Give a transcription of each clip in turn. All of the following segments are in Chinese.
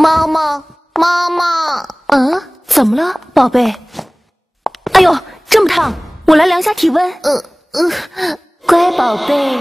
妈妈，妈妈，嗯，怎么了，宝贝？哎呦，这么烫，我来量下体温。呃呃，乖宝贝，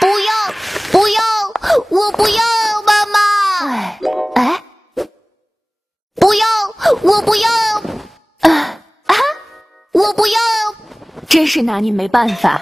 不要，不要，我不要，妈妈，哎哎，不要，我不要，啊啊！我不要，真是拿你没办法。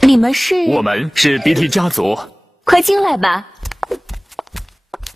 你们是？我们是 BT 家族，快进来吧。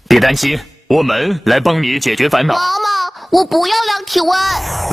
别担心，我们来帮你解决烦恼。妈妈，我不要量体温。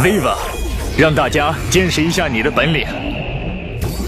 Viva，让大家见识一下你的本领。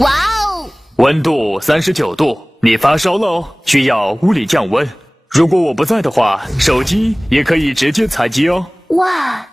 哇哦，温度三十九度，你发烧了哦，需要物理降温。如果我不在的话，手机也可以直接采集哦。哇，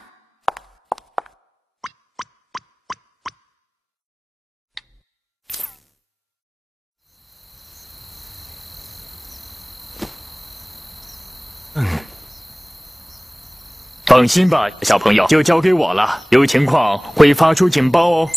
放心吧，小朋友，就交给我了。有情况会发出警报哦。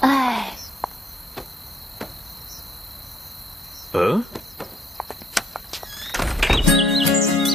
哎，嗯，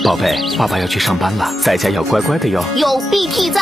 宝贝，爸爸要去上班了，在家要乖乖的哟。有 BT 在，